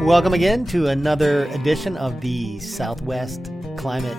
Welcome again to another edition of the Southwest Climate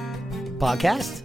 Podcast.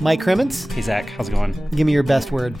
Mike Crimmins, Hey Zach, how's it going? give me your best word.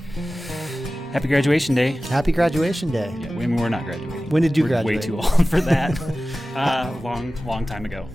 Happy graduation day. Happy graduation day. Yeah, we, I mean, we're not graduating. When did you we're graduate? Way too old for that. uh, long, long time ago.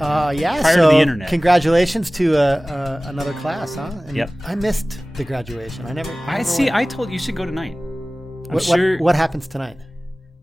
Uh, yeah, Prior to the internet. congratulations to uh, uh, another class, huh? And Yep. I missed the graduation. I never. I never see. went. I told you should go tonight. I'm what, sure. what, what happens tonight?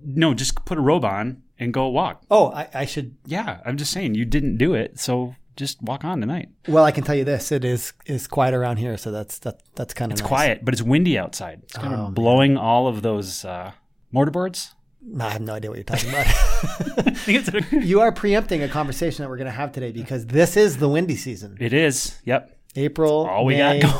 No, just put a robe on and go walk. Oh, I, I should. Yeah, I'm just saying you didn't do it, so just walk on tonight. Well, I can tell you this: it is is quiet around here, so that's that that's kind of It's nice. quiet, but it's windy outside. It's kind Oh, of blowing all of those uh, mortarboards. I have no idea what you're talking about. I think it's you are preempting a conversation that we're going to have today because this is the windy season. it is. Yep. April, All we May, got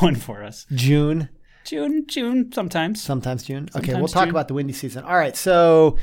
going for us. June, June, June, sometimes. sometimes June. okay, Sometimes we'll talk June. about the windy season. All right, so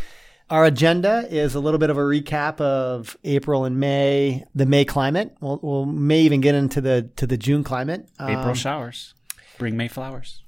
our agenda is a little bit of a recap of April and May, the May climate. We'll, we'll may even get into the to the June climate. April Um, showers bring May flowers.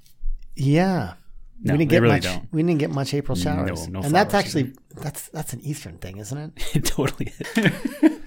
yeah. No, we didn't get really much. don't. We didn't get much April showers, no no and that's actually that's that's an Eastern thing, isn't it? It totally is.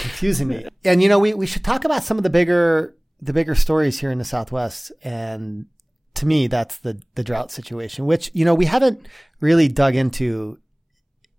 confusing me. And you know, we, we should talk about some of the bigger the bigger stories here in the Southwest. And to me, that's the the drought situation, which you know we haven't really dug into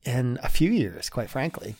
in a few years, quite frankly.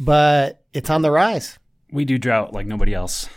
But it's on the rise. we do drought like nobody else.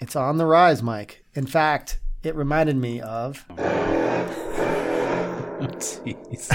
It's on the rise, Mike. In fact, it reminded me of Oh, jeez.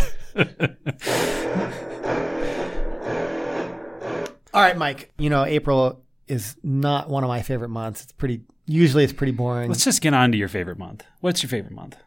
all right, Mike. You know, April is not one of my favorite months. It's pretty usually it's pretty boring. Let's just get on to your favorite month. What's your favorite month?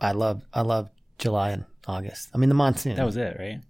I love I love July and August. I mean the monsoon. That was it, right?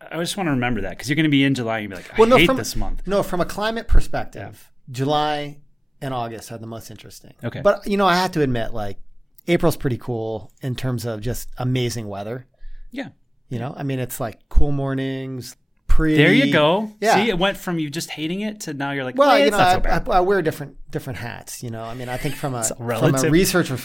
I just want to remember that because you're going to be in July and you'll be like, I Well, no, hate from- this month. No, from a climate perspective, July and August are the most interesting. Okay. But you know, I have to admit, like April's pretty cool in terms of just amazing weather. Yeah. You know, I mean, it's like cool mornings, pretty. There you go. Yeah. See, it went from you just hating it to now you're like, Well, well, you it's know, not I, so bad. I, I wear different different hats. You know, I mean, I think from a from a researcher's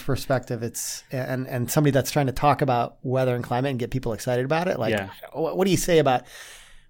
perspective, it's and and somebody that's trying to talk about weather and climate and get people excited about it. Like, Yeah. what, what do you say about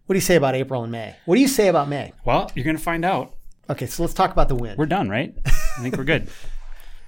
what do you say about April and May? What do you say about May? well, you're going to find out. Okay, so let's talk about the wind. We're done, right? I think we're good.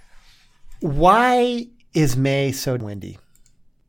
Why is May so windy?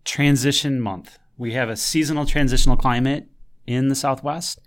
transition month. We have a seasonal transitional climate in the Southwest,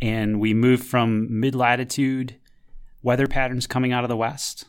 and we move from mid latitude weather patterns coming out of the west.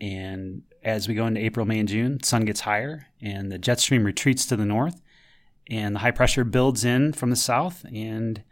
And as we go into April, May, and June, sun gets higher, and the jet stream retreats to the north, and the high pressure builds in from the south. And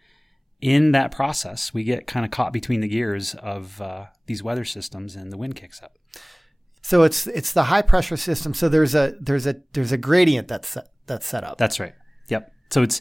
in that process, we get kind of caught between the gears of uh, these weather systems, and the wind kicks up. So it's it's the high pressure system. So there's a there's a there's a gradient that's set, that's set up. That's right. Yep. So it's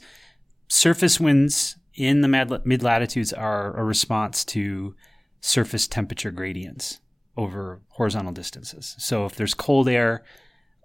surface winds in the mid latitudes are a response to surface temperature gradients over horizontal distances. So if there's cold air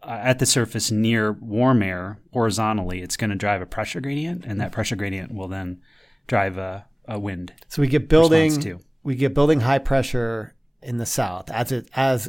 uh, at the surface near warm air horizontally, it's going to drive a pressure gradient, and that pressure gradient will then drive a, a wind. so we get building we get building high pressure in the south as it as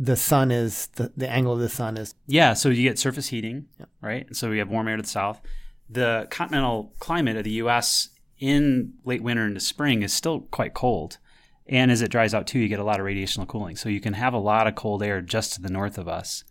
the sun is the, the angle of the sun is Yeah, so you get surface heating, right? So we have warm air to the south. The continental climate of the U.S. in late winter into spring is still quite cold, and as it dries out too, you get a lot of radiational cooling. So you can have a lot of cold air just to the north of us,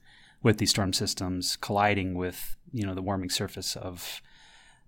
with these storm systems colliding with you know the warming surface of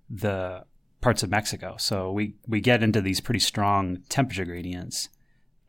the parts of Mexico. So we we get into these pretty strong temperature gradients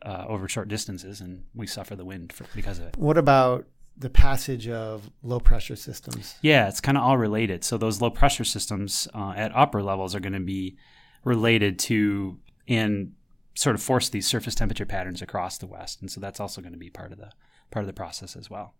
uh, over short distances, and we suffer the wind for, because of it. what about the passage of low pressure systems Yeah, it's kind of all related. So those low pressure systems uh, at upper levels are going to be related to and sort of force these surface temperature patterns across the west, and so that's also going to be part of the part of the process as well.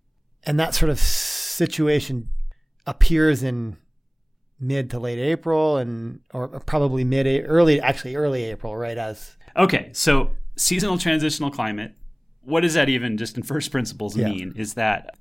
and that sort of situation appears in mid to late April and or probably mid early actually early April right as Okay, so seasonal transitional climate. What does that even, just in first principles, Yeah. mean? Is that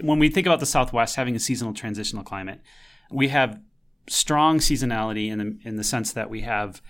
when we think about the Southwest having a seasonal transitional climate, we have strong seasonality in the in the sense that we have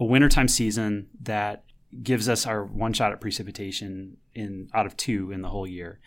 a wintertime season that gives us our one shot at precipitation in out of two in the whole year,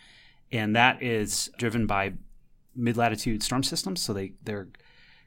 and that is driven by mid latitude storm systems. So they they're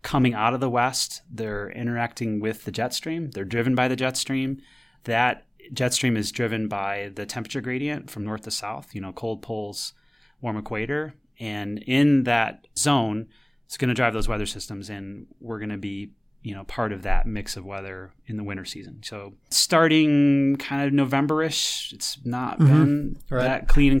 coming out of the west. They're interacting with the jet stream. They're driven by the jet stream. That jet stream is driven by the temperature gradient from north to south. You know, cold poles, warm equator, and in that zone, it's going to drive those weather systems, and we're going to be you know part of that mix of weather in the winter season. So starting kind of November-ish, it's not Mhm. been Right. that clean and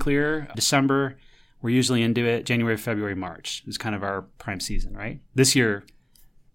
clear. December, we're usually into it. January, February, March is kind of our prime season, right? This year,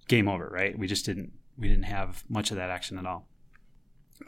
game over, right? We just didn't we didn't have much of that action at all.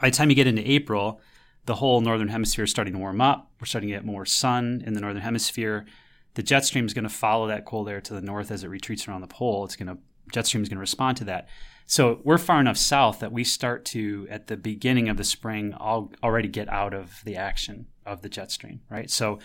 By the time you get into April, the whole northern hemisphere is starting to warm up. We're starting to get more sun in the northern hemisphere. The jet stream is going to follow that cold air to the north as it retreats around the pole. It's going to jet stream is going to respond to that. So we're far enough south that we start to at the beginning of the spring al- already get out of the action of the jet stream, right? So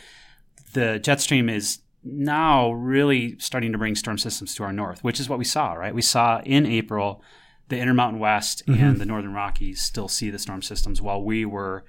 the jet stream is now really starting to bring storm systems to our north, which is what we saw, right? We saw in April the Intermountain West and the Northern Rockies still see the storm systems while we were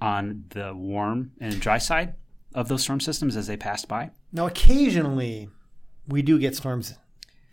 on the warm and dry side of those storm systems as they passed by. Now, occasionally, we do get storms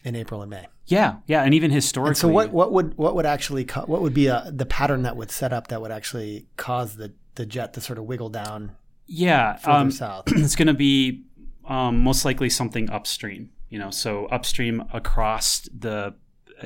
in April and May. Yeah, yeah, and even historically. And so, what, what would what would actually co- what would be a, the pattern that would set up that would actually cause the, the jet to sort of wiggle down Yeah, further um, south? it's going to be um, most likely something upstream. You know, so upstream across the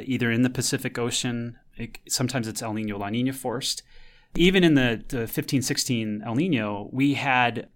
either in the Pacific Ocean. It, sometimes it's El Nino La Nina forced. Even in the, the 15, 16 El Nino, we had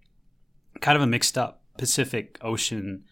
kind of a mixed up Pacific Ocean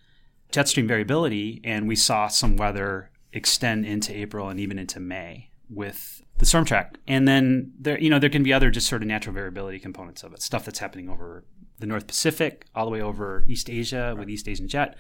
jet stream variability, and we saw some weather extend into April and even into May with the storm track. And then there, you know, there can be other just sort of natural variability components of it, stuff that's happening over the North Pacific, all the way over East Asia with East Asian jet.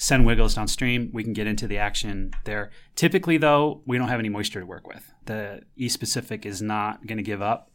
Send wiggles downstream. We can get into the action there. Typically, though, we don't have any moisture to work with. The East Pacific is not going to give up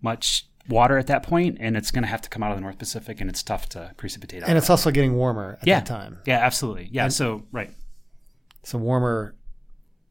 much water at that point, and it's going to have to come out of the North Pacific, and it's tough to precipitate and it's also getting warmer at Yeah. that time. yeah, absolutely. Yeah, so right. So warmer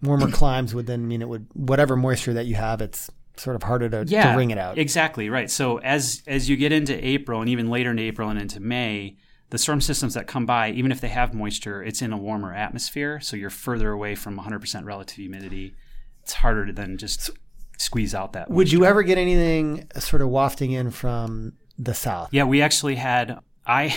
warmer climes would then mean it would whatever moisture that you have, it's sort of harder to, yeah, to wring it out. Exactly right. So as as you get into April and even later into April and into May, the storm systems that come by, even if they have moisture, it's in a warmer atmosphere, so you're further away from 100% relative humidity. It's harder to then just squeeze out that. Would you ever get anything sort of wafting in from the south? Yeah, we actually had I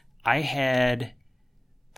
I had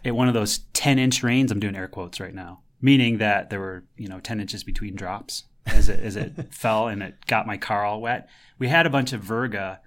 at one of those 10 inch rains. I'm doing air quotes right now, meaning that there were you know 10 inches between drops as it as it fell and it got my car all wet. We had a bunch of virga,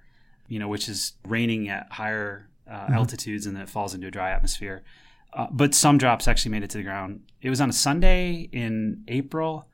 you know, which is raining at higher uh, altitudes and then it falls into a dry atmosphere. Uh, but some drops actually made it to the ground. It was on a Sunday in April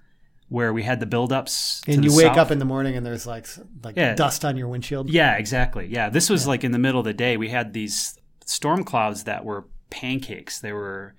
where we had the buildups. And you wake south. up in the morning and there's like like Yeah. dust on your windshield. Yeah, exactly. Yeah, this was like in the middle of the day. We had these storm clouds that were pancakes. They were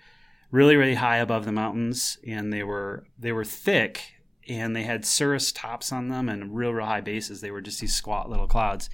really, really high above the mountains, and they were they were thick, and they had cirrus tops on them and real, real high bases. They were just these squat little clouds,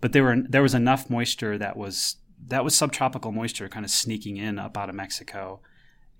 but they were there was enough moisture that was that was subtropical moisture kind of sneaking in up out of Mexico,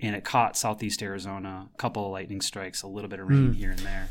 and it caught southeast Arizona. A couple of lightning strikes, a little bit of rain here and there.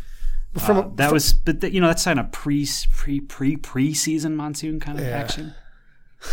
From Uh, that was, but th- you know, that's kind of pre pre pre pre season monsoon kind of Yeah. action.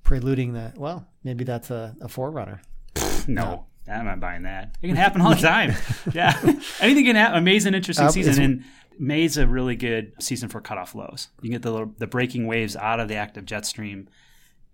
preluding that. Well, maybe that's a, a forerunner. No, I'm not buying that. It can happen all the time. yeah, anything can happen. May's an interesting Uh, season, it's- and May's a really good season for cutoff lows. You get the little, the breaking waves out of the active jet stream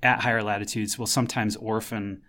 at higher latitudes. Will sometimes orphan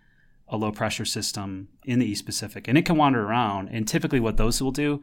a low pressure system in the East Pacific, and it can wander around. And typically, what those will do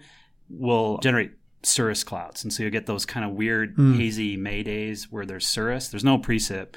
will generate cirrus clouds, and so you'll get those kind of weird hazy May days where there's cirrus. There's no precip.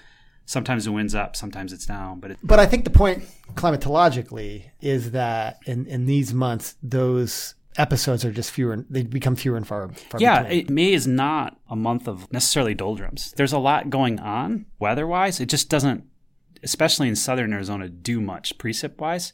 Sometimes the wind's up, sometimes it's down, but it, But I think the point climatologically is that in, in these months, those episodes are just fewer. and They become fewer and far. far Yeah, it, May is not a month of necessarily doldrums. There's a lot going on weather wise. It just doesn't, especially in southern Arizona, do much precip wise.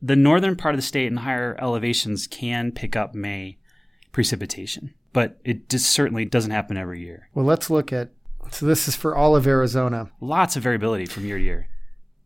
The northern part of the state and higher elevations can pick up May precipitation, but it just certainly doesn't happen every year. well, let's look at. So this is for all of Arizona. Lots of variability from year to year.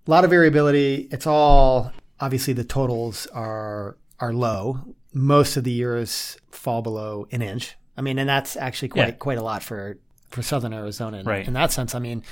A lot of variability. It's all obviously the totals are are low. Most of the years fall below an inch. I mean, and that's actually quite Yeah. quite a lot for for southern Arizona. In, Right. in that sense, I mean,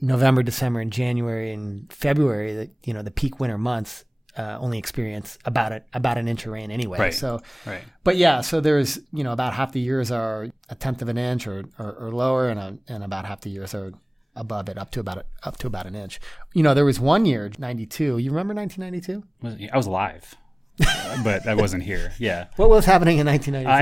November, December, and January and February, the, you know, the peak winter months. Uh, only experience about it about an inch of rain anyway. Right. So, Right. but yeah, so there's you know about half the years are a tenth of an inch or or, or lower, and a, and about half the years are above it, up to about a, up to about an inch. You know, there was one year, ninety two. You remember nineteen ninety two? I was alive, but I wasn't here. Yeah. What was happening in nineteen ninety two? I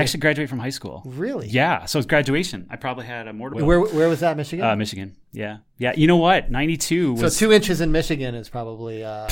actually graduated from high school. really? Yeah. So it's graduation. I probably had a mortar. Where where was that, Michigan? Uh, Michigan. Yeah. Yeah. You know what? 92 so two inches in Michigan is probably. Uh,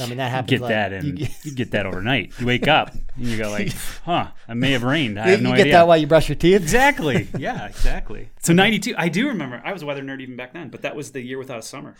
I mean, that happens. get like- that and You, you, get that overnight. You wake up and you go like, huh, it may have rained. I you have no idea get idea. that while you brush your teeth. Exactly. Yeah, exactly. So 92, I do remember. I was a weather nerd even back then, but that was the year without a summer.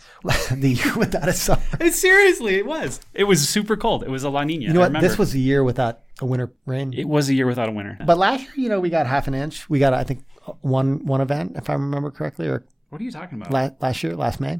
the year without a summer. It, seriously, it was. It was super cold. It was a La Nina. You know what? This was a year without a winter rain. It was a year without a winter. But last year, you know, we got half an inch. We got, I think, one one event, if I remember correctly, or what are you talking about? la- last year, last May.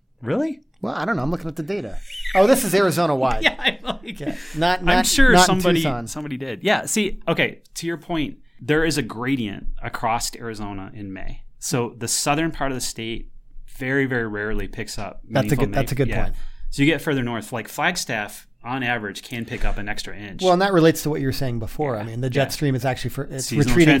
really? Well, I don't know. I'm looking at the data. Oh, this is Arizona wide. Yeah, I like. Not, not, I'm sure not somebody somebody did. Yeah. See, okay. To your point, there is a gradient across Arizona in May. So the southern part of the state very, very rarely picks up. That's a good- that's a good yeah. point. So you get further north, like Flagstaff, on average, can pick up an extra inch. Well, and that relates to what you were saying before. I mean, the jet Yeah. stream is actually for it's Seasonal retreating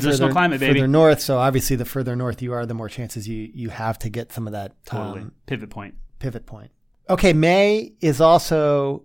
further, climate, further north. So obviously, the further north you are, the more chances you you have to get some of that totally um, pivot point. pivot point. Okay, May is also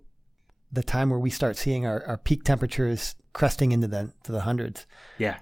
the time where we start seeing our, our peak temperatures cresting into the to the hundreds. Yeah.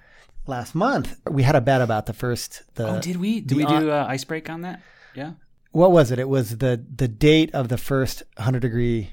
Last month, we had a bet about the first. The, oh, did we? Did we on- do uh, ice break on that? Yeah. what was it? It was the the date of the first 100 degree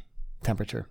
temperature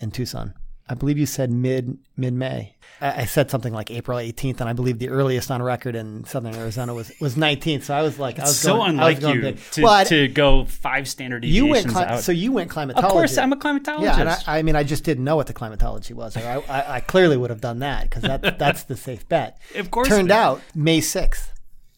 in Tucson. I believe you said mid mid May. I, I said something like April 18th, and I believe the earliest on record in southern Arizona was was 19th. So I was like, I was so going, was unlike going you to, well, I- to go five standard you deviations went cli- out. so you went climatology. of course, I'm a climatologist. Yeah, and I, I mean, I just didn't know what the climatology was. Or I, I, I clearly would have done that because that, that's the safe bet. Of course Turned out May 6th.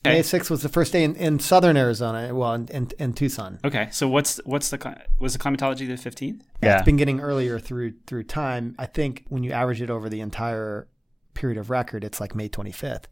Okay. May 6th was the first day in, in southern Arizona, well, in, in, in Tucson. okay, so what's what's the was the climatology the 15th? It's been getting earlier through through time. I think when you average it over the entire period of record, it's like May 25th.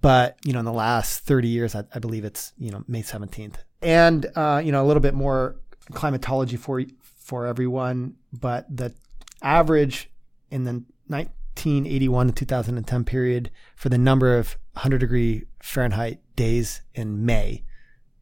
But you know, in the last 30 years, I, I believe it's you know May 17th. And uh, you know, a little bit more climatology for for everyone. But the average in the 1981 to 2010 period for the number of 100 degree Fahrenheit days in May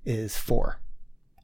is four.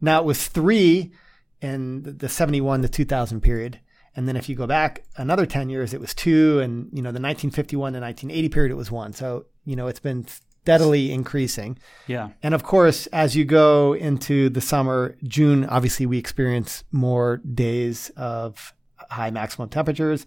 Now it was three in the- the 71 to 2000 period. And then if you go back another 10 years, it was two. And, you know, the 1951 to 1980 period, it was one. So, you know, it's been steadily increasing. Yeah. And of course, as you go into the summer, June, obviously we experience more days of high maximum temperatures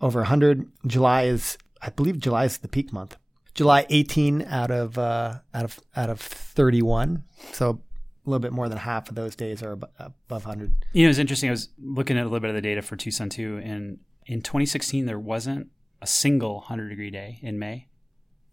over 100. July is, I believe July is the peak month. July 18 out of, uh, out of, out of 31. So a little bit more than half of those days are above 100. You know, it's interesting. I was looking at a little bit of the data for Tucson too, and in 2016 there wasn't a single 100 degree day in May,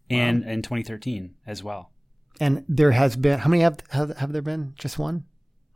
and in 2013 as well. And there has been, how many have, have, have there been? Just one?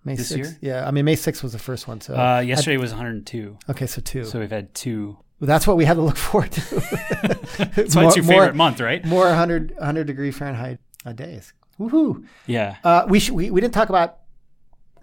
May This 6th? year? Yeah. I mean, May 6th was the first one. So, Uh, yesterday was 102, okay. So two. so we've had two. That's what we have to look forward to. It's your favorite month, right? More 100, 100 degree Fahrenheit days. Woohoo! Yeah. Uh, we, sh- we we didn't talk about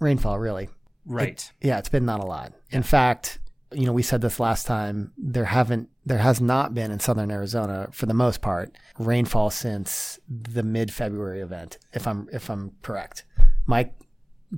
rainfall really. Right. Yeah, it's been not a lot. In fact, you know, we said this last time. There haven't there has not been in southern Arizona for the most part rainfall since the mid February event. If I'm if I'm correct, Mike,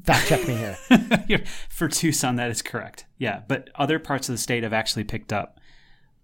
fact check me here. For Tucson, that is correct. Yeah, but other parts of the state have actually picked up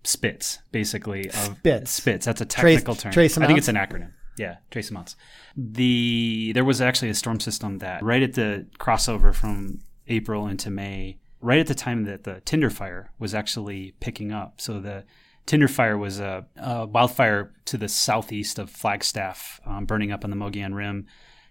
spits, basically. Of Spits. Spits. That's a Trace- technical term. trace I think it's an acronym. Yeah, trace amounts. The there was actually a storm system that right at the crossover from April into May, right at the time that the Tinder fire was actually picking up. So the Tinder fire was a, a wildfire to the southeast of Flagstaff, um, burning up on the Mogollon Rim,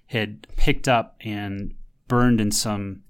had picked up and burned in some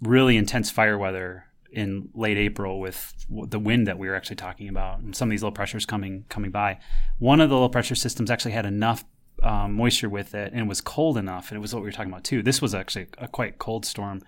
really intense fire weather in late April with the wind that we were actually talking about and some of these low pressures coming coming by. One of the low pressure systems actually had enough um, moisture with it and was cold enough, and it was what we were talking about too. This was actually a quite cold storm,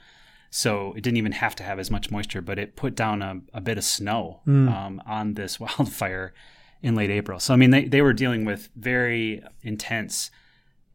so it didn't even have to have as much moisture, but it put down a, a bit of snow um, on this wildfire in late April. So I mean, they they were dealing with very intense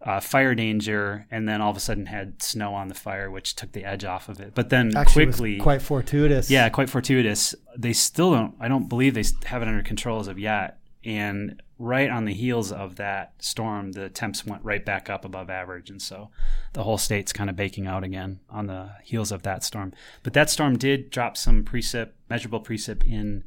uh, fire danger, and then all of a sudden had snow on the fire, which took the edge off of it. But then Actually, quickly, quite fortuitous. yeah, quite fortuitous. They still don't. I don't believe they have it under control as of yet. And right on the heels of that storm, the temps went right back up above average, and so the whole state's kind of baking out again on the heels of that storm. But that storm did drop some precip, measurable precip in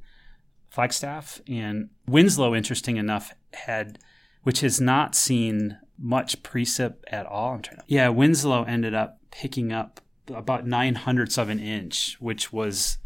Flagstaff and Winslow. Interesting enough, had which has not seen much precip at all. I'm trying to, yeah, Winslow ended up picking up about nine hundredths of an inch, which was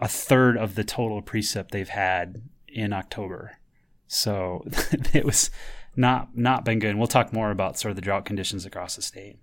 a third of the total precip they've had in October. So it was not not been good. And we'll talk more about sort of the drought conditions across the state.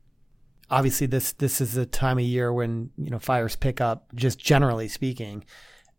Obviously, this this is a time of year when you know fires pick up, just generally speaking.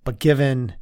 But given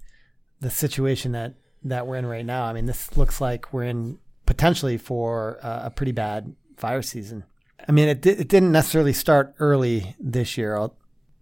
the situation that that we're in right now, I mean, this looks like we're in potentially for uh, a pretty bad fire season. I mean, it, it didn't necessarily start early this year.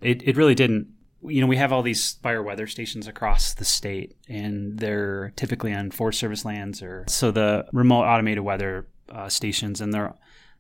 It, it really didn't. You know, we have all these fire weather stations across the state, and they're typically on Forest Service lands or so the remote automated weather uh, stations, and they're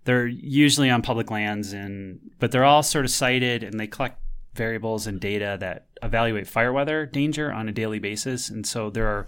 they're usually on public lands, and but they're all sort of sited, and they collect variables and data that evaluate fire weather danger on a daily basis, and so there are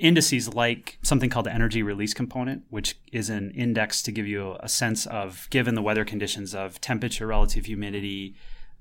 indices like something called the energy release component, which is an index to give you a sense of, given the weather conditions of temperature, relative humidity,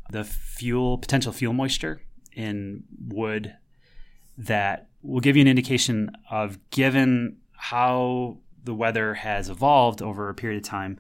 the fuel, potential fuel moisture in wood, that will give you an indication of, given how the weather has evolved over a period of time,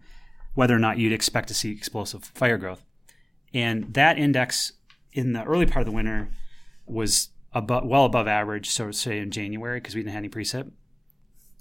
whether or not you'd expect to see explosive fire growth. And that index in the early part of the winter was above, well above average, so say in January because we didn't have any precip.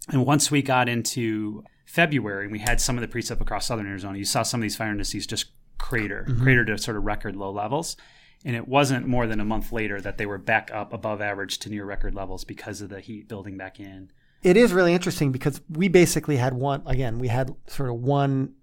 And once we got into February and we had some of the precip across southern Arizona, you saw some of these fire indices just crater, mm-hmm. crater to sort of record low levels. And it wasn't more than a month later that they were back up above average to near record levels because of the heat building back in. It is really interesting because we basically had one again, we had sort of one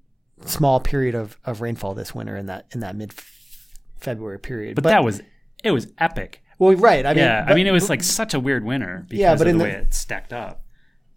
small period of, of rainfall this winter in that in that mid February period. But, but, that was it was epic. Well, right. I mean, yeah. But, I mean, it was like such a weird winter because yeah, but of the, the way it stacked up.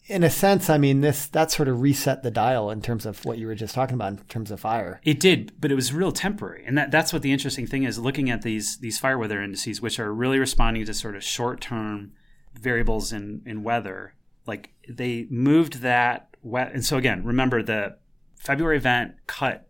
In a sense, I mean, this that sort of reset the dial in terms of what you were just talking about in terms of fire. It did, but it was real temporary, and that that's what the interesting thing is. Looking at these these fire weather indices, which are really responding to sort of short term variables in in weather, like they moved that wet. And so again, remember the February event cut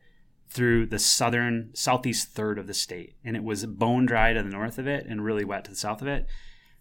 through the southern southeast third of the state and it was bone dry to the north of it and really wet to the south of it.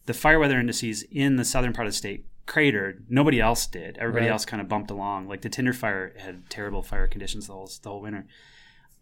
The fire weather indices in the southern part of the state cratered. Nobody else did. Everybody right. else kind of bumped along. Like the tinder fire had terrible fire conditions the whole, the whole winter.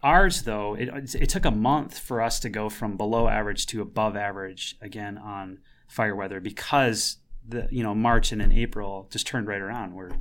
Ours though it, it took a month for us to go from below average to above average again on fire weather because the you know march and then april just turned right around. We're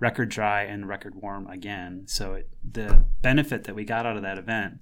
record dry and record warm again. So it, the benefit that we got out of that event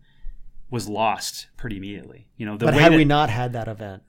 was lost pretty immediately. You know, but had that, we not had that event,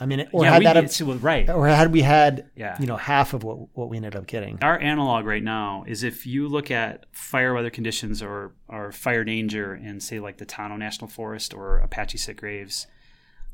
I mean, or yeah, had we, that a, right, or had we had, yeah. you know, half of what what we ended up getting. Our analog right now is if you look at fire weather conditions or or fire danger in say like the Tonto National Forest or Apache Sitgreaves.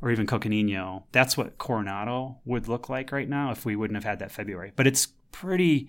Or even Coconino. That's what Coronado would look like right now if we wouldn't have had that February. But it's pretty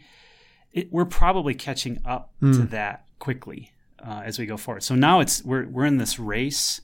it, we're probably catching up mm. to that quickly uh, as we go forward. So now it's we're we're in this race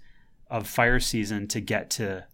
of fire season to get to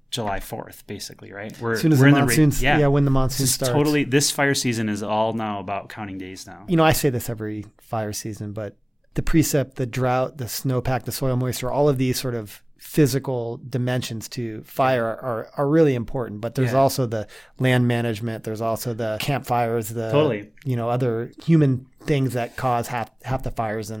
July 4th, basically, right? We're, as soon as the monsoons, ra- yeah. yeah, when the monsoon starts. Totally, this fire season is all now about counting days now. You know, I say this every fire season, but the precip, the drought, the snowpack, the soil moisture, all of these sort of physical dimensions to fire are, are really important but there's yeah. also the land management there's also the campfires the totally you know other human things that cause half half the fires in,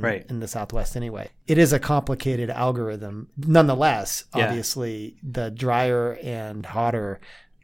right. in the southwest anyway it is a complicated algorithm nonetheless yeah. obviously the drier and hotter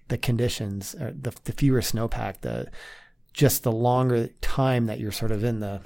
the conditions the, the fewer snowpack the just the longer time that you're sort of in the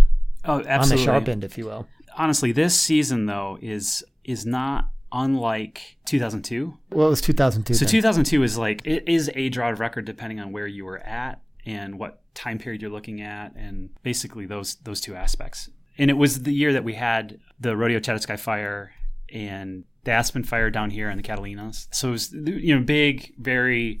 oh absolutely. on the sharp end if you will honestly this season though is is not unlike 2002. What was 2002? So then? 2002 is like it is a drought record depending on where you were at and what time period you're looking at, and basically those those two aspects. And it was the year that we had the Rodeo Chediski fire and the Aspen fire down here in the Catalinas. So it was you know big, very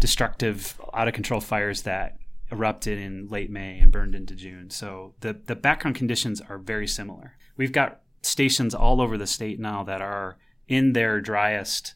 destructive, out of control fires that erupted in late May and burned into June. So the the background conditions are very similar. We've got stations all over the state now that are in their driest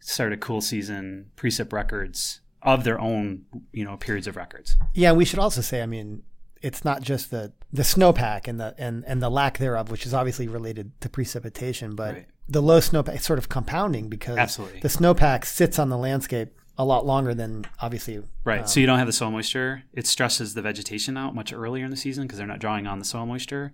sort of cool season precip records of their own, you know, periods of records. Yeah, we should also say, I mean, it's not just the the snowpack and the and and the lack thereof, which is obviously related to precipitation, but Right. the low snowpack is sort of compounding because Absolutely. the snowpack sits on the landscape a lot longer than obviously Right. Um, so you don't have the soil moisture. It stresses the vegetation out much earlier in the season because they're not drawing on the soil moisture.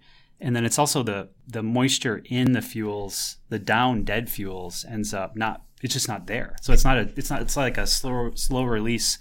And then it's also the the moisture in the fuels, the down dead fuels ends up not it's just not there. So it's not a it's not it's like a slow slow release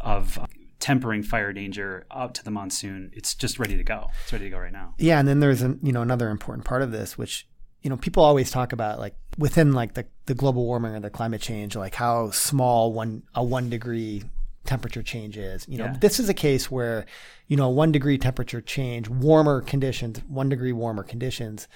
of tempering fire danger up to the monsoon. It's just ready to go. It's ready to go right now. Yeah, and then there's an, you know another important part of this, which you know people always talk about, like within like the, the global warming or the climate change, like how small one a one degree temperature change is. You know, Yeah. this is a case where you know one degree temperature change, warmer conditions, one degree warmer conditions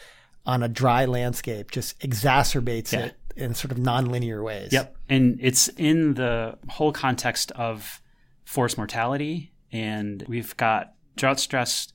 on a dry landscape just exacerbates Yeah. it in sort of nonlinear ways. Yep. And it's in the whole context of forest mortality. And we've got drought stressed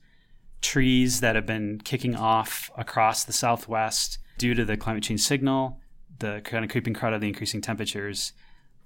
trees that have been kicking off across the Southwest due to the climate change signal, the kind of creeping crowd of the increasing temperatures,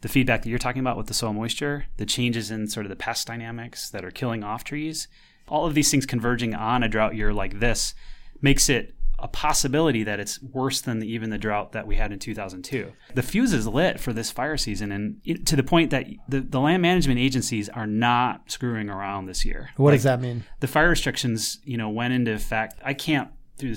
the feedback that you're talking about with the soil moisture, the changes in sort of the pest dynamics that are killing off trees. All of these things converging on a drought year like this makes it a possibility that it's worse than the, even the drought that we had in 2002. The fuse is lit for this fire season, and it, to the point that the, the land management agencies are not screwing around this year. What Like, does that mean? the fire restrictions, you know, went into effect. I camp through the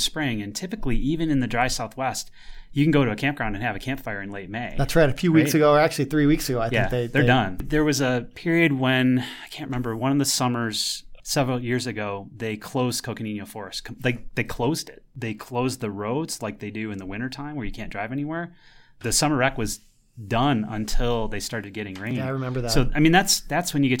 spring, and typically, even in the dry Southwest, you can go to a campground and have a campfire in late May. That's right. A few weeks Right. ago, or actually three weeks ago, I yeah, think they they're they- done. There was a period when I can't remember one of the summers several years ago they closed Coconino Forest. They they closed it. They closed the roads like they do in the wintertime where you can't drive anywhere. The summer rec was done until they started getting rain. Yeah, I remember that. So I mean that's that's when you get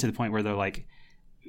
to the point where they're like,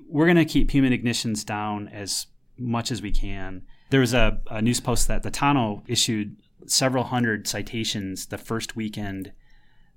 we're gonna keep human ignitions down as much as we can. There was a, a news post that the Tonto issued several hundred citations the first weekend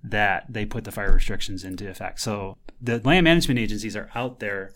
that they put the fire restrictions into effect. So the land management agencies are out there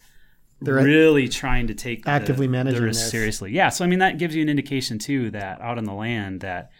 They're really trying to take the- actively the managing risk this. seriously. Yeah, so I mean that gives you an indication too that out on the land that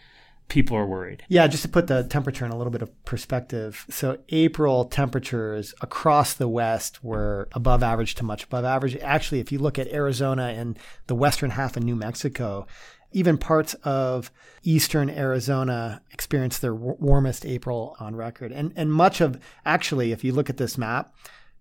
people are worried. Yeah, just to put the temperature in a little bit of perspective. So April temperatures across the West were above average to much above average. Actually, if you look at Arizona and the western half of New Mexico, even parts of eastern Arizona experienced their w- warmest April on record. And and much of actually, if you look at this map,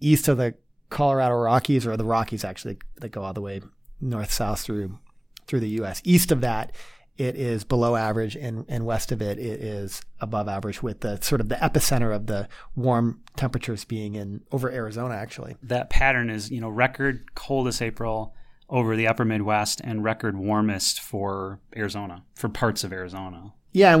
east of the Colorado Rockies or the Rockies actually that go all the way north south through through the U.S. East of that, it is below average, and, and west of it, it is above average, with the sort of the epicenter of the warm temperatures being in over Arizona, actually. That pattern is, you know, record coldest April over the upper Midwest and record warmest for Arizona, for parts of Arizona. Yeah, and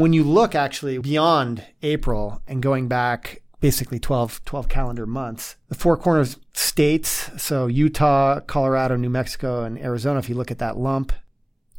when you look actually beyond April and going back basically 12, 12 calendar months, the four corners states, so Utah, Colorado, New Mexico, and Arizona, if you look at that lump,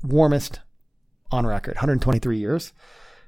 warmest on record, 123 years.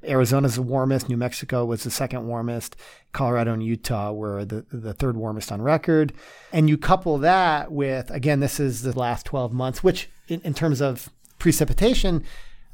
Arizona's the warmest. New Mexico was the second warmest. Colorado and Utah were the, the third warmest on record. And you couple that with, again, this is the last 12 months, which in, in terms of precipitation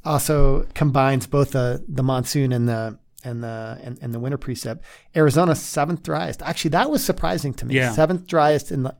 also combines both the, the monsoon and the and the and, and the winter precip. Arizona seventh driest. Actually, that was surprising to me. Yeah. Seventh driest in the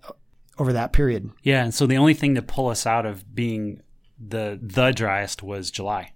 over that period. Yeah, and so the only thing to pull us out of being the the driest was July.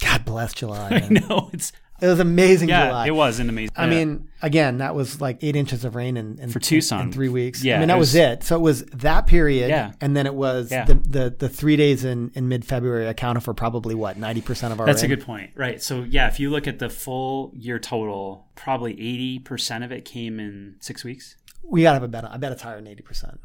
God bless July. I know it's It was amazing yeah, July. it was an amazing. I mean, again, that was like eight inches of rain in, in For Tucson. in, in three weeks. Yeah, I mean that it was, was- it. So it was that period, Yeah. and then it was Yeah. the, the the three days in, in mid February accounted for probably what ninety percent of our. That's a good point. Right. So yeah, if you look at the full year total, probably eighty percent of it came in six weeks. We gotta have a bet. I bet it's higher than eighty percent.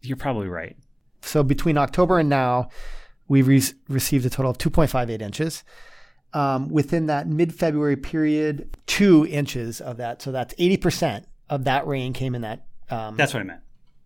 You're probably right. So between October and now, we've re- received a total of 2.58 inches. Um, within that mid February period, two inches of that. So that's 80% of that rain came in that. Um, That's what I meant.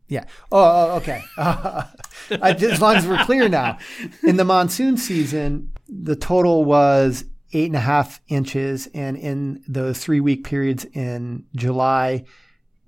yeah. Oh, oh okay. I, as long as we're clear now. In the monsoon season, the total was eight and a half inches. And in those three week periods in July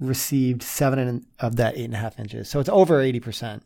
received seven of that eight and a half inches. So it's over 80%.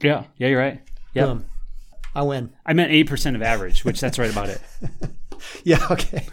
Yeah. Yeah, you're right. Yeah. I win. I meant 8% of average, which that's right about it. yeah, okay.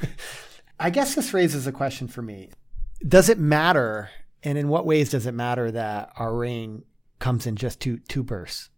I guess this raises a question for me. Does it matter, and in what ways does it matter that our rain comes in just two two bursts?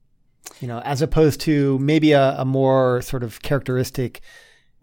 You know, as opposed to maybe a, a more sort of characteristic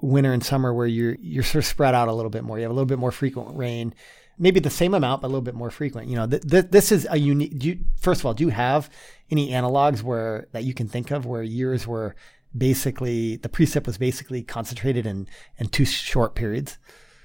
winter and summer where you're you're sort of spread out a little bit more. You have a little bit more frequent rain, maybe the same amount, but a little bit more frequent. You know, th- th- this is a unique. You, first of all, do you have any analogs where that you can think of where years were basically the precip was basically concentrated in in two short periods?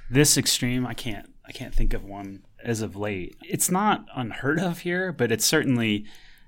This extreme, I can't I can't think of one as of late. It's not unheard of here, but it's certainly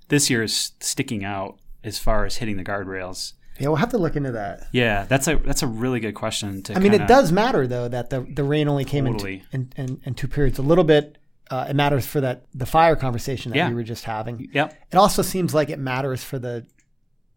this year is sticking out as far as hitting the guardrails. Yeah, we'll have to look into that. Yeah, that's a that's a really good question. To I mean, it does matter though that the the rain only came totally. in, in, in, in two periods. A little bit. Uh, it matters for that the fire conversation that Yeah. we were just having. Yep. It also seems like it matters for the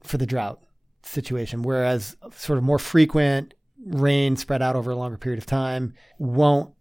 for the drought situation, whereas sort of more frequent rain spread out over a longer period of time won't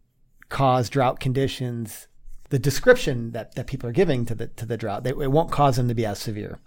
cause drought conditions. The description that, that people are giving to the to the drought, they, it won't cause them to be as severe.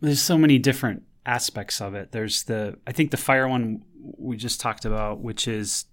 There's so many different aspects of it. There's the I think the fire one we just talked about, which is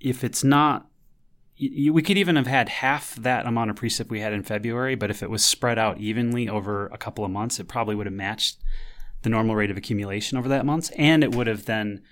if it's not y- we could even have had half that amount of precip we had in February, but if it was spread out evenly over a couple of months, it probably would have matched the normal rate of accumulation over that month, and it would have then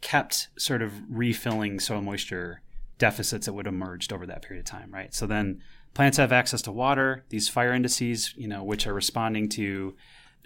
kept sort of refilling soil moisture deficits that would have emerged over that period of time, right? So then plants have access to water. These fire indices, you know, which are responding to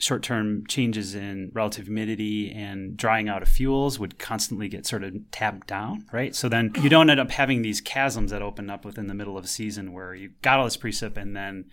short-term changes in relative humidity and drying out of fuels would constantly get sort of tapped down, right? So then you don't end up having these chasms that open up within the middle of a season where you got all this precip and then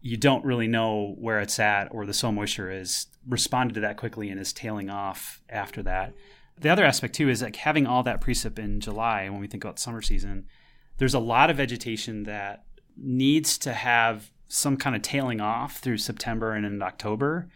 you don't really know where it's at or the soil moisture is responded to that quickly and is tailing off after that. The other aspect too is like having all that precip in July when we think about summer season, there's a lot of vegetation that needs to have some kind of tailing off through September and into October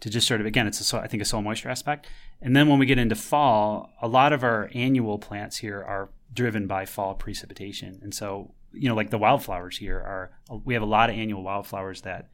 to just sort of again it's a soil, I think a soil moisture aspect. And then when we get into fall, a lot of our annual plants here are driven by fall precipitation. And so, you know, like the wildflowers here are we have a lot of annual wildflowers that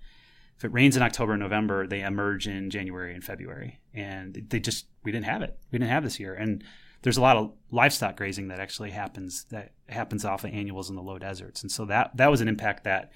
if it rains in October and November, they emerge in January and February. And they just we didn't have it. We didn't have this year. And there's a lot of livestock grazing that actually happens that happens off of annuals in the low deserts. And so that that was an impact that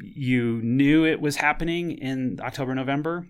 you knew it was happening in October, November,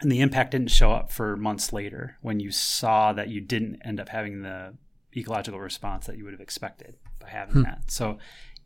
and the impact didn't show up for months later when you saw that you didn't end up having the ecological response that you would have expected by having hmm. that. So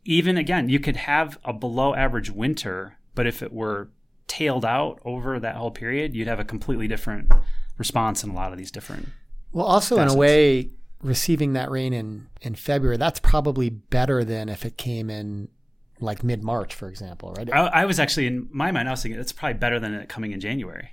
even again, you could have a below average winter, but if it were tailed out over that whole period, you'd have a completely different response in a lot of these different Well, also in a way, receiving that rain in in February, that's probably better than if it came in like mid March, for example, right? I, I was actually in my mind, I was thinking it's probably better than it coming in January.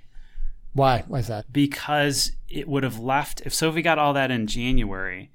Why? Why is that? because it would have left if Sophie got all that in January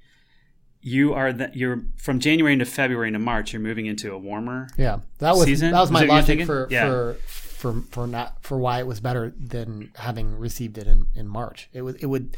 you are that you're from January into February into March you're moving into a warmer Yeah, that was Season? that was my that logic for Yeah. for for for not for why it was better than having received it in in March. It would it would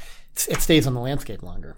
it stays on the landscape longer.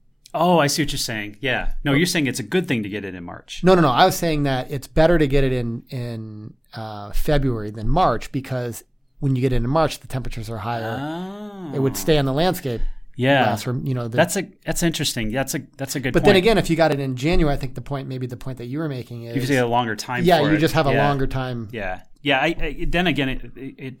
Oh I see what you're saying yeah no you're saying it's a good thing to get it in March No, no, no. I was saying that it's better to get it in in uh, February than March because when you get it in March, the temperatures are higher. oh It would stay on the landscape. yeah last for you know. The, that's a that's interesting that's a that's a good point. but point then again, if you got it in January, I think the point maybe the point that you were making is you just get a longer time yeah, you it. just have a longer time. Yeah, yeah. I, I, then again, it it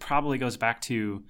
probably goes back to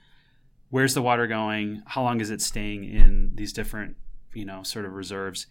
where's the water going? How long is it staying in these different, you know, sort of reserves?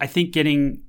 I think getting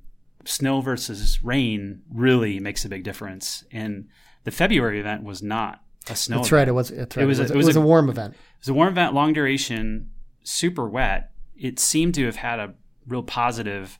snow versus rain really makes a big difference. And the February event was not a snow. That's event. right. It was. That's right. It was It was, it it was was a- a warm event. It was a warm event, long duration, super wet. It seemed to have had a real positive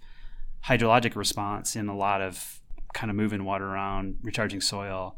hydrologic response in a lot of kind of moving water around, recharging soil.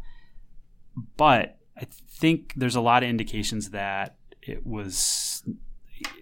But I think there's a lot of indications that it was,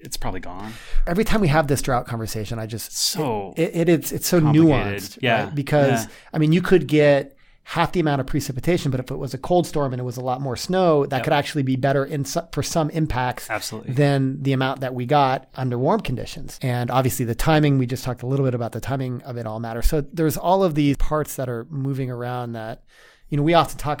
it's probably gone. Every time we have this drought conversation, I just So it, it it's it's so nuanced, Yeah. right? Because Yeah. I mean, you could get half the amount of precipitation, but if it was a cold storm and it was a lot more snow, that Yep. could actually be better in so, for some impacts Absolutely. than the amount that we got under warm conditions. And obviously, the timing, we just talked a little bit about the timing of it all matters. So there's all of these parts that are moving around that, you know, we often talk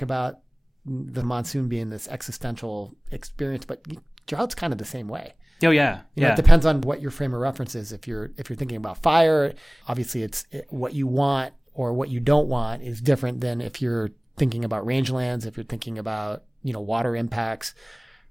about the monsoon being this existential experience, but drought's kind of the same way. Oh yeah, You know, yeah. it depends on what your frame of reference is. If you're if you're thinking about fire, obviously it's it, what you want or what you don't want is different than if you're thinking about rangelands. If you're thinking about you know water impacts,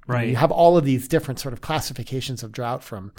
You know, Right. You have all of these different sort of classifications of drought, from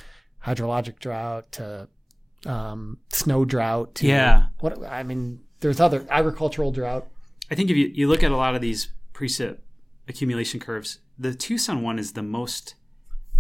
hydrologic drought to um, snow drought. To Yeah. what I mean, there's other agricultural drought. I think if you, you look at a lot of these precip accumulation curves, the Tucson one is the most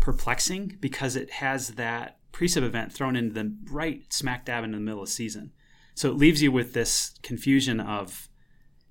perplexing because it has that precip event thrown into the right smack dab in the middle of season. So it leaves you with this confusion of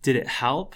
did it help?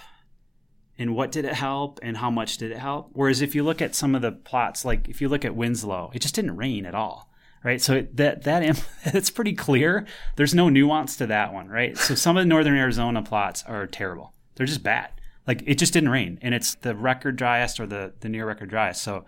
And what did it help? And how much did it help? Whereas if you look at some of the plots, like if you look at Winslow, it just didn't rain at all. Right. So it, that, that, it's pretty clear. There's no nuance to that one. Right. So some of the Northern Arizona plots are terrible. They're just bad. Like it just didn't rain and it's the record driest or the, the near record driest. So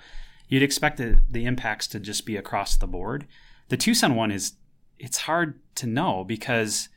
you'd expect the, the impacts to just be across the board. The Tucson one is, it's hard to know because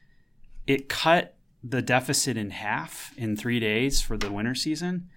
it cut the deficit in half in three days for the winter season.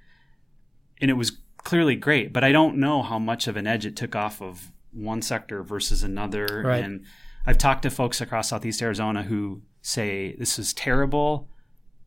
And it was clearly great, but I don't know how much of an edge it took off of one sector versus another. Right. And I've talked to folks across Southeast Arizona who say this is terrible.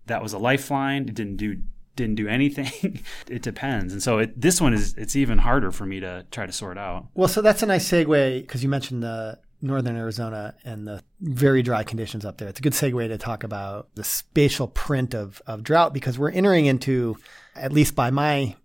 That was a lifeline. It didn't do didn't do anything. it depends. And so it, this one is it's even harder for me to try to sort out. Well, so that's a nice segue because you mentioned the northern Arizona and the very dry conditions up there. It's a good segue to talk about the spatial print of, of drought because we're entering into, at least by my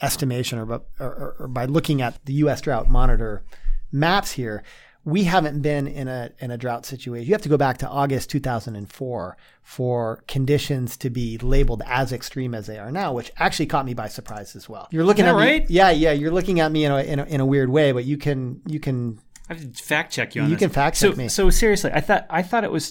estimation or, or, or by looking at the U.S. Drought Monitor maps here, we haven't been in a in a drought situation. You have to go back to August 2004 for conditions to be labeled as extreme as they are now, which actually caught me by surprise as well. You're looking at that me, right? yeah, yeah. You're looking at me in a, in a in a weird way, but you can you can I have to fact check you on You this. can fact so, check me. So seriously, I thought I thought it was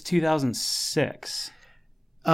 2006. uh,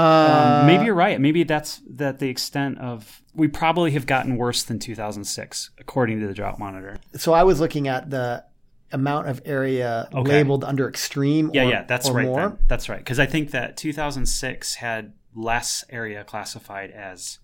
Um, maybe you're right. Maybe that's that the extent of we probably have gotten worse than 2006 according to the drought monitor. So I was looking at the amount of area Okay. labeled under extreme. Yeah, or, yeah, that's right. More. Then. That's right. Because I think that 2006 had less area classified as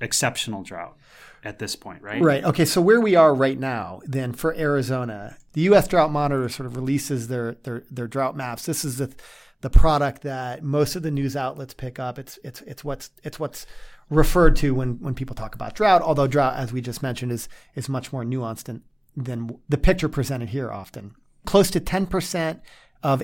exceptional drought at this point, right? Right. Okay. So where we are right now, then for Arizona, the U.S. Drought Monitor sort of releases their their, their drought maps. This is the the product that most of the news outlets pick up. It's it's it's what's it's what's referred to when when people talk about drought. Although drought, as we just mentioned, is is much more nuanced than than the picture presented here. Often, close to ten percent of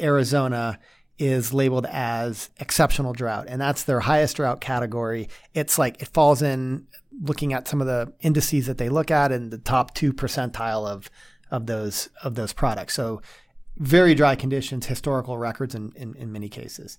Arizona is labeled as exceptional drought, and that's their highest drought category. It's like it falls in looking at some of the indices that they look at in the top two percentile of of those of those products. So very dry conditions, historical records in, in, in many cases.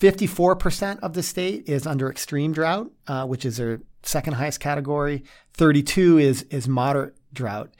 54% of the state is under extreme drought, uh, which is their second highest category. 32 is is moderate drought.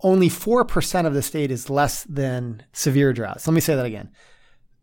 Only 4% of the state is less than severe drought. So let me say that again.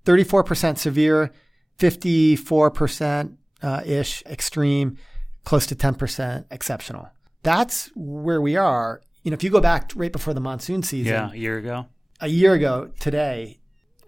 34% severe, 54% uh, ish extreme, close to 10% exceptional. That's where we are. You know, if you go back right before the monsoon season, Yeah, a year ago. a year ago today,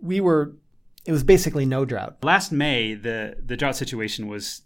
we were, it was basically no drought. Last May, the the drought situation was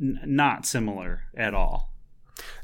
n- not similar at all.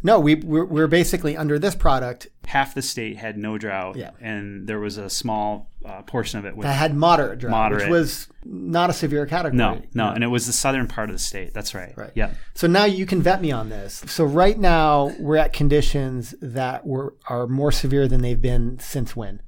No, we, we're, we're basically under this product Half the state had no drought, Yeah. and there was a small uh, portion of it with that had moderate drought, Moderate. which was not a severe category. no, no, and it was the southern part of the state. That's right. Right. Yeah. So now you can vet me on this. So right now we're at conditions that were are more severe than they've been since when?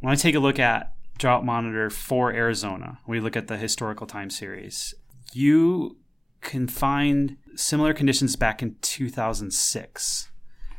When I take a look at drought monitor for Arizona, we look at the historical time series. You can find similar conditions back in 2006.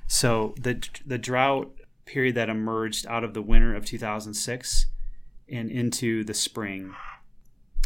So the the drought period that emerged out of the winter of 2006 and into the spring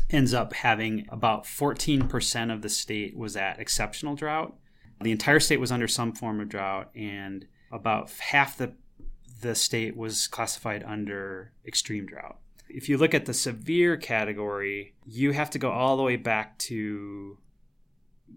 ends up having about 14% of the state was at exceptional drought. The entire state was under some form of drought and about half the the state was classified under extreme drought. if you look at the severe category, you have to go all the way back to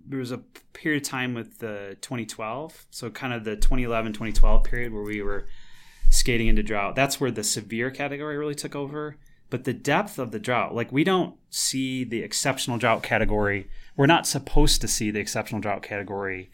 there was a period of time with the 2012, so kind of the 2011 2012 period where we were skating into drought. That's where the severe category really took over. But the depth of the drought, like we don't see the exceptional drought category. We're not supposed to see the exceptional drought category.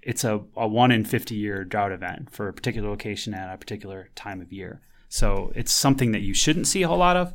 It's a, a one in 50 year drought event for a particular location at a particular time of year. So it's something that you shouldn't see a whole lot of.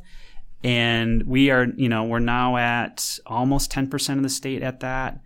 And we are, you know, we're now at almost 10% of the state at that.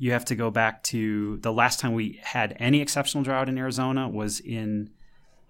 You have to go back to the last time we had any exceptional drought in Arizona was in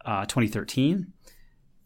uh, 2013.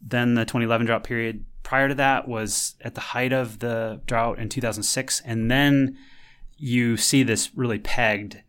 Then the 2011 drought period prior to that was at the height of the drought in 2006. And then you see this really pegged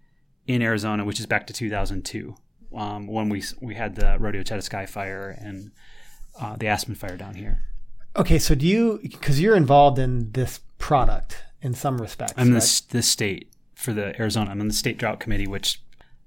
in Arizona, which is back to 2002 um, when we, we had the Rodeo Chediski fire and uh, the Aspen fire down here. Okay, so do you, because you're involved in this product in some respects. I'm right? the, the state for the Arizona. I'm on the state drought committee, which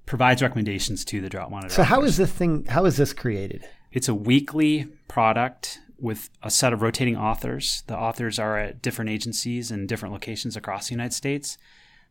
provides recommendations to the drought monitor. So how is this thing? How is this created? It's a weekly product with a set of rotating authors. The authors are at different agencies and different locations across the United States.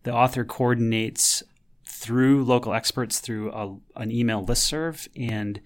The author coordinates through local experts through a, an email listserv and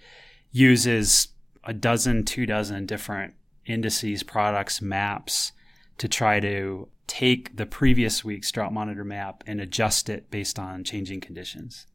uses a dozen, two dozen different indices, products, maps to try to take the previous week's drought monitor map and adjust it based on changing conditions.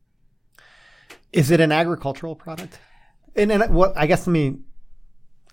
Is it an agricultural product? And, and what I guess let me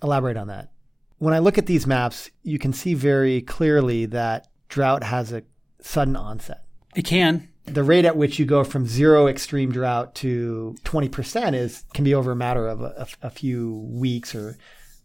elaborate on that. When I look at these maps, you can see very clearly that drought has a sudden onset. It can. The rate at which you go from zero extreme drought to 20% is can be over a matter of a, a few weeks or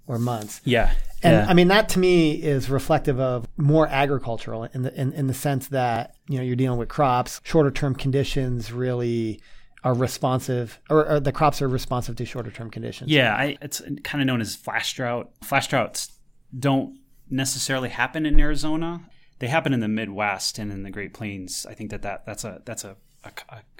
or months. Yeah. And yeah. I mean that to me is reflective of more agricultural in the in, in the sense that, you know, you're dealing with crops, shorter term conditions really are responsive, or, or, the crops are responsive to shorter term conditions. Yeah, I, it's kind of known as flash drought. Flash droughts don't necessarily happen in Arizona. They happen in the Midwest and in the Great Plains. I think that, that that's a that's a, a,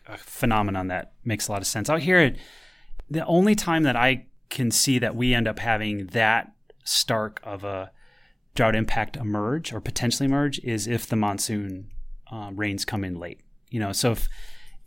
a phenomenon that makes a lot of sense. Out here, the only time that I can see that we end up having that stark of a drought impact emerge or potentially emerge is if the monsoon uh, rains come in late. You know, so if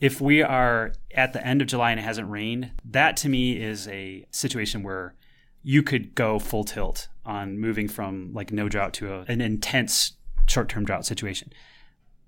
if we are at the end of July and it hasn't rained, that to me is a situation where you could go full tilt on moving from like no drought to a, an intense short term drought situation.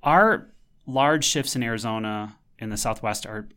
Our large shifts in Arizona in the Southwest are,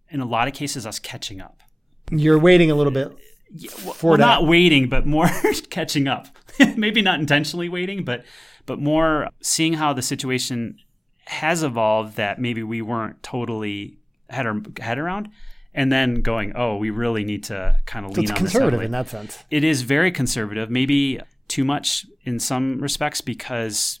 in a lot of cases, us catching up. You're waiting a little bit for well, that. not waiting, but more catching up. Maybe not intentionally waiting, but but more seeing how the situation has evolved that maybe we weren't totally had our head around and then going, oh, we really need to kind of so lean it's on conservative this in that sense. It is very conservative, maybe too much in some respects because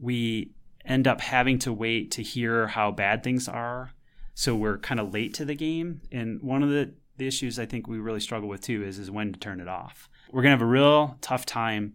we end up having to wait to hear how bad things are. So we're kind of late to the game. And one of the, the issues I think we really struggle with too is is when to turn it off. We're gonna have a real tough time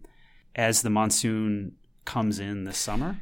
as the monsoon comes in this summer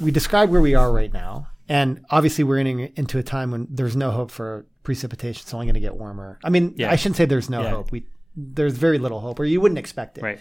we describe where we are right now, and obviously we're in, into a time when there's no hope for precipitation. It's only going to get warmer. I mean, yeah. I shouldn't say there's no yeah. hope. We there's very little hope, or you wouldn't expect it. Right.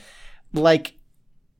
Like,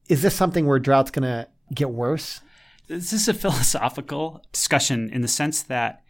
is this something where drought's going to get worse? This is a philosophical discussion in the sense that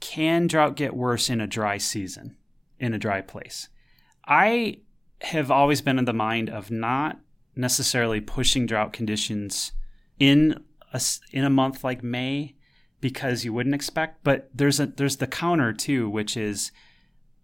can drought get worse in a dry season, in a dry place? I have always been in the mind of not necessarily pushing drought conditions in a, in a month like May because you wouldn't expect. But there's a there's the counter too, which is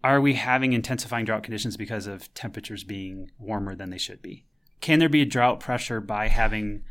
are we having intensifying drought conditions because of temperatures being warmer than they should be? Can there be a drought pressure by having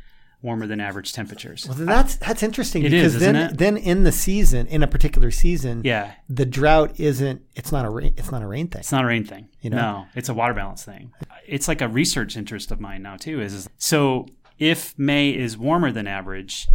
warmer than average temperatures? Well, that's that's interesting it because is, then it? then in the season, in a particular season, yeah, the drought isn't it's not a rain it's not a rain thing. It's not a rain thing. You know? No, it's a water balance thing. It's like a research interest of mine now too. Is, is so if May is warmer than average,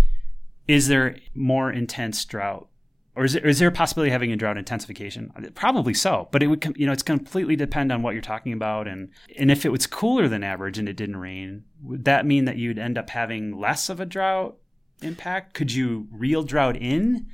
is there more intense drought? Or is there, is there a possibility of having a drought intensification? Probably so, but it would you know it's completely depend on what you're talking about, and and if it was cooler than average and it didn't rain, would that mean that you'd end up having less of a drought impact? Could you reel drought in?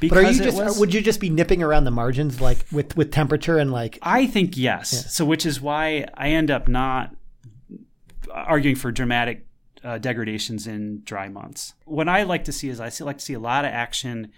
Because but are you just was, would you just be nipping around the margins like with with temperature and like? I think yes. Yeah. So which is why I end up not arguing for dramatic uh, degradations in dry months. What I like to see is I like to see a lot of action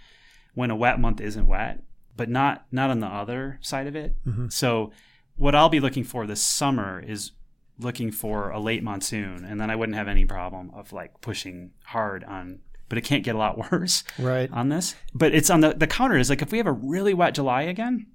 when a wet month isn't wet, but not not on the other side of it. Mm-hmm. So what I'll be looking for this summer is looking for a late monsoon, and then I wouldn't have any problem of like pushing hard on. But it can't get a lot worse Right. on this. But it's on the the counter is like if we have a really wet July again,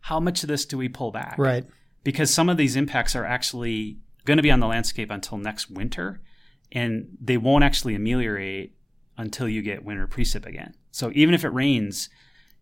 how much of this do we pull back? Right. because some of these impacts are actually going to be on the landscape until next winter and they won't actually ameliorate until you get winter precip again. So even if it rains,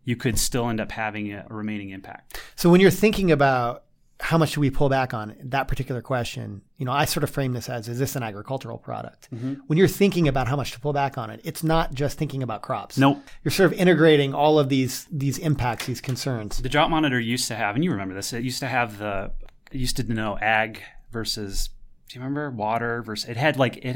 you could still end up having a remaining impact. So when you're thinking about how much do we pull back on that particular question, you know, I sort of frame this as is this an agricultural product? When you're thinking about how much to pull back on it, it's not just thinking about crops. Nope. You're sort of integrating all of these these impacts, these concerns. The drought monitor used to have, and you remember this, it used to have the, it used to know ag versus, do you remember water versus, it had like, it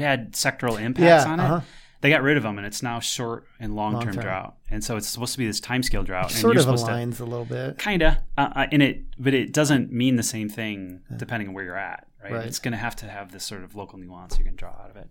had sectoral impacts Yeah, on it. uh-huh. They got rid of them and it's now short and long term drought. And so it's supposed to be this time scale drought. and Sort you're of supposed to, a little bit. Kinda, uh, uh, in it, but it doesn't mean the same thing depending on where you're at, right? Right. It's going to have to have this sort of local nuance you can draw out of it.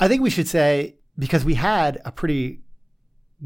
I think we should say because we had a pretty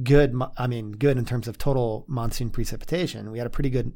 good, I mean, good in terms of total monsoon precipitation. We had a pretty good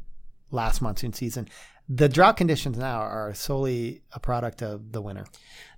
last monsoon season. The drought conditions now are solely a product of the winter.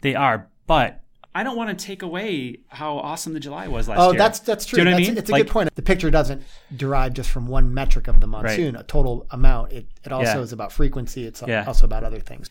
They are, but I don't want to take away how awesome the July was last Oh, year. Oh, that's that's true. You know what I mean? It's a Like- good point. The picture doesn't derive just from one metric of the monsoon, a total amount. It it also Yeah. is about frequency. It's Yeah. also about other things.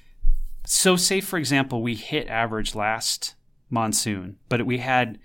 So, say for example, we hit average last monsoon, but we had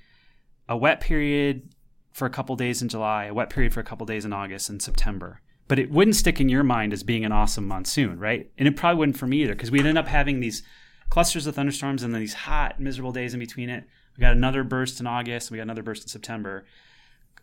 a wet period for a couple days in July, a wet period for a couple days in August and September. But it wouldn't stick in your mind as being an awesome monsoon, right? And it probably wouldn't for me either, because we'd end up having these clusters of thunderstorms and then these hot, miserable days in between it. We got another burst in August, we got another burst in September.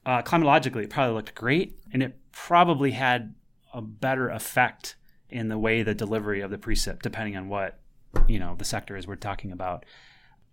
Uh, climatologically, it probably looked great, and it probably had a better effect in the way the delivery of the precip, depending on what you know the sector is we're talking about.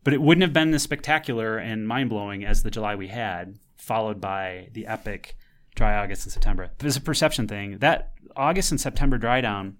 But it wouldn't have been as spectacular and mind blowing as the July we had, followed by the epic dry August and September. There's a perception thing. That August and September dry down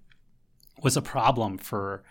was a problem for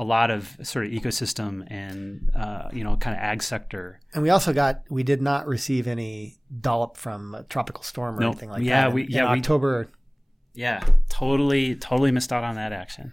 a lot of sort of ecosystem and uh, you know kind of ag sector. And we also got we did not receive any dollop from a tropical storm or Nope. anything like Yeah, that. in- we- in yeah, we- October. Yeah, totally, totally missed out on that action.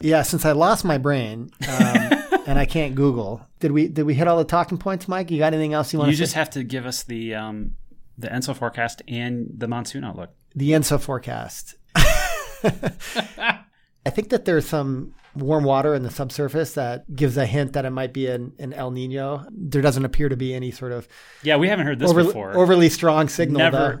Yeah, since I lost my brain um, and I can't Google, did we did we hit all the talking points, Mike? You got anything else you want You just say? have to give us the um, the ENSO forecast and the monsoon outlook. The ENSO forecast. I think that there's some warm water in the subsurface that gives a hint that it might be an, an El Nino. There doesn't appear to be any sort of Yeah, we haven't heard this overly, before. overly strong signal. never.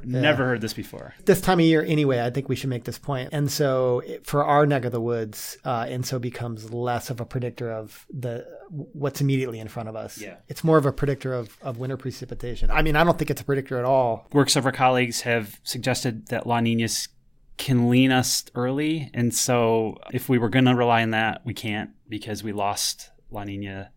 Yeah. never heard this before. This time of year, anyway, I think we should make this point. And so, for our neck of the woods, uh, ENSO becomes less of a predictor of the what's immediately in front of us. Yeah. it's more of a predictor of, of winter precipitation. I mean, I don't think it's a predictor at all. Works of our colleagues have suggested that La Ninas can lean us early, and so if we were going to rely on that, we can't because we lost La Nina.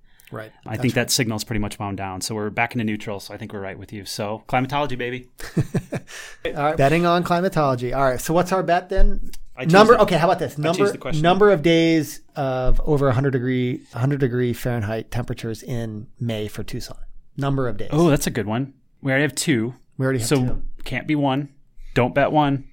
Right. I think that signal's pretty much wound down, so we're back into neutral. So I think we're right with you. So climatology, baby. All right. Betting on climatology. All right. So what's our bet then? I Number. it. Okay. How about this? Number. the question. Number of days of over 100 degree 100 degree Fahrenheit temperatures in May for Tucson. Number of days. Oh, that's a good one. We already have two, we already have so two. can't be one. Don't bet one.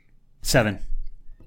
Seven.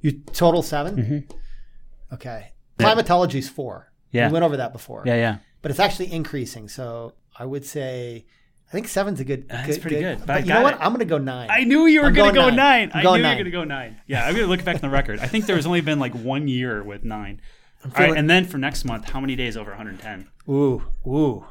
You total 7 Mm-hmm. Okay. Climatology's four. Yeah. We went over that before. Yeah, yeah. But it's actually increasing. So I would say, I think seven's a good. That's pretty good, but But, you know what? it. I'm going to go nine. I knew you were going to go nine. nine. I knew nine. you were going to go nine. Yeah, I'm going to look back in the record. I think there's only been like one year with nine. All right, and then for next month, how many days over 110? Ooh, ooh.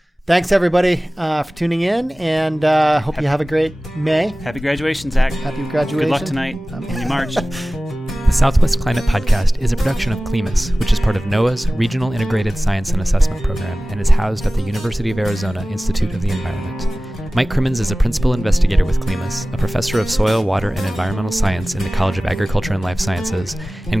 Thanks everybody uh, for tuning in, and uh, hope you have a great May. Happy graduation, Zach. Happy graduation. Good luck tonight Um, in March. The Southwest Climate Podcast is a production of CLIMAS, which is part of NOAA's Regional Integrated Science and Assessment Program and is housed at the University of Arizona Institute of the Environment. Mike Crimmins is a principal investigator with CLIMAS, a professor of soil, water, and environmental science in the College of Agriculture and Life Sciences, and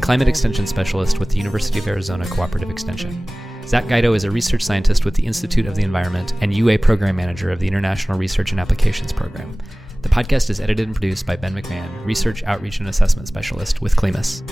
climate extension specialist with the University of Arizona Cooperative Extension. Zach Guido is a research scientist with the Institute of the Environment and UA program manager of the International Research and Applications Program. The podcast is edited and produced by Ben McMahon, Research, Outreach, and Assessment Specialist with CLIMAS.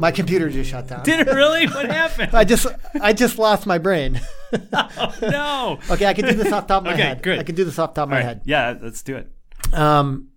My computer just shut down. Did it really? What happened? I just I just lost my brain. oh, no. Okay, I can do this off the top of my Okay, head. good. I can do this off the top of my All right. head. Yeah, let's do it. Um,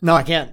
no, I can't.